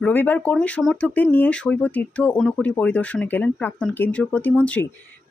রবিবার কর্মী সমর্থকদের নিয়ে শৈব তীর্থ অনুকুটি পরিদর্শনে গেলেন প্রাক্তন কেন্দ্রীয় প্রতিমন্ত্রী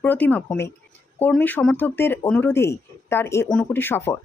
প্রতিমা ভৌমিক। কর্মী সমর্থকদের অনুরোধেই তার এ অনুকুটি সফর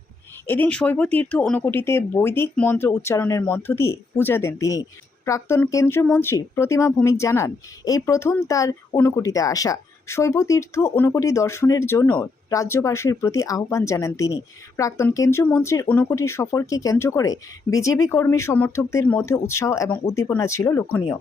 এদিন শৈব তীর্থ অনুকুটিতে বৈদিক মন্ত্র উচ্চারণের মধ্য দিয়ে পূজা দেন তিনি। প্রাক্তন কেন্দ্রীয় মন্ত্রী প্রতিমা ভৌমিক জানান, এই প্রথম তার অনুকুটিতে আসা। শৈব তীর্থ ঊনকোটি দর্শনের জন্য রাজ্যবাসীর প্রতি আহ্বান জানান তিনি। প্রাক্তন কেন্দ্রীয় মন্ত্রীর ঊনকোটি সফরকে কেন্দ্র করে বিজেপি কর্মী সমর্থকদের মধ্যে উৎসাহ এবং উদ্দীপনা ছিল লক্ষণীয়।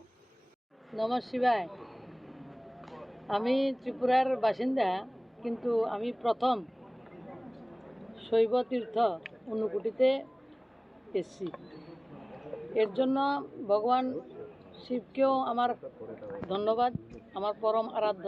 নমঃ শিবায়। আমি ত্রিপুরার বাসিন্দা, কিন্তু আমি প্রথম শৈব তীর্থ অনুকুটিতে এসছি। এর জন্য ভগবান শিবকেও আমার ধন্যবাদ, আমার পরম আরাধ্য।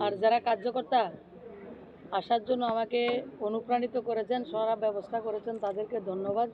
আর যারা কার্যকর্তা আসার জন্য আমাকে অনুপ্রাণিত করেছেন সারা ব্যবস্থা করেছেন, তাদেরকে ধন্যবাদ।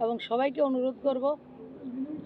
এবং সবাইকে অনুরোধ করব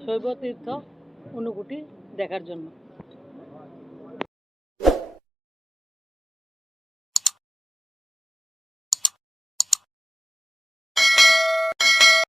শৈবতীর্থ অনুকুটি দেখার জন্য।